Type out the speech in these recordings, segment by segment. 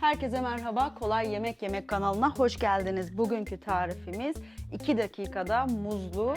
Herkese merhaba. Kolay Yemek Yemek kanalına hoş geldiniz. Bugünkü tarifimiz 2 dakikada muzlu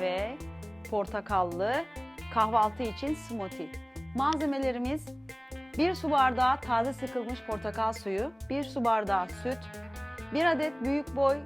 ve portakallı kahvaltı için smoothie. Malzemelerimiz 1 su bardağı taze sıkılmış portakal suyu, 1 su bardağı süt, 1 adet büyük boy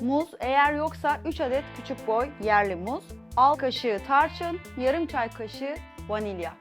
muz, eğer yoksa 3 adet küçük boy yerli muz, 6 kaşığı tarçın, yarım çay kaşığı vanilya.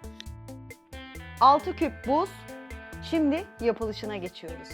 6 küp buz. Şimdi yapılışına geçiyoruz.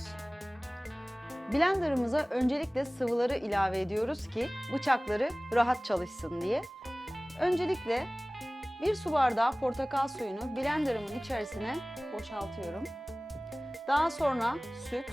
Blenderımıza öncelikle sıvıları ilave ediyoruz ki bıçakları rahat çalışsın diye. Öncelikle bir su bardağı portakal suyunu blenderımın içerisine boşaltıyorum. Daha sonra süt,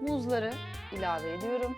muzları ilave ediyorum.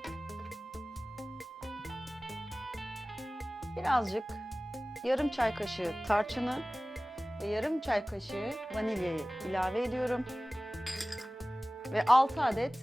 Birazcık yarım çay kaşığı tarçını ve yarım çay kaşığı vanilyayı ilave ediyorum. Ve 6 adet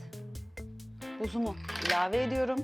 buzumu ilave ediyorum.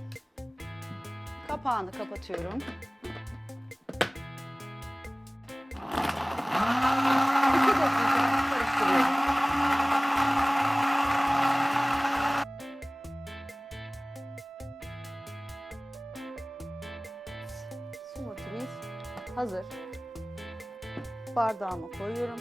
Kapağını kapatıyorum. Smoothie'miz hazır bardağıma koyuyorum.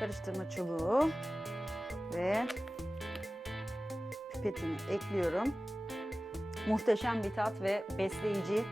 Karıştırma çubuğu ve pipetini ekliyorum. Muhteşem bir tat ve besleyici,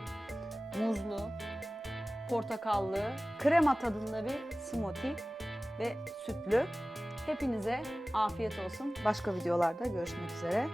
muzlu, portakallı, krema tadında bir smoothie ve sütlü. Hepinize afiyet olsun. Başka videolarda görüşmek üzere.